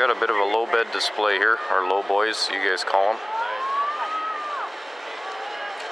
got a bit of a low bed display here, or low boys, you guys call them.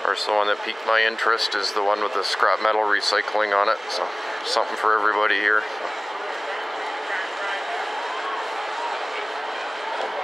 Course, the one that piqued my interest is the one with the scrap metal recycling on it. So, something for everybody here.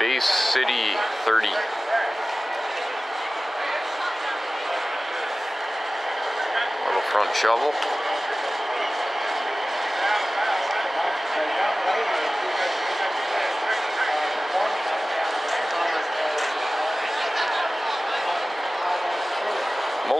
Bay City 30. Little front shovel.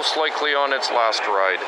Most likely on its last ride.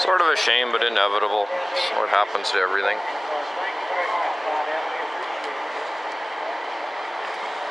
Sort of a shame, but inevitable. It's what happens to everything.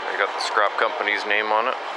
They got the scrap company's name on it.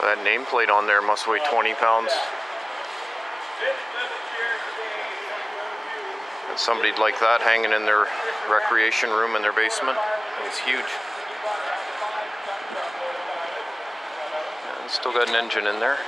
That nameplate on there must weigh 20 pounds. And somebody'd like that hanging in their recreation room in their basement. It's huge. And still got an engine in there.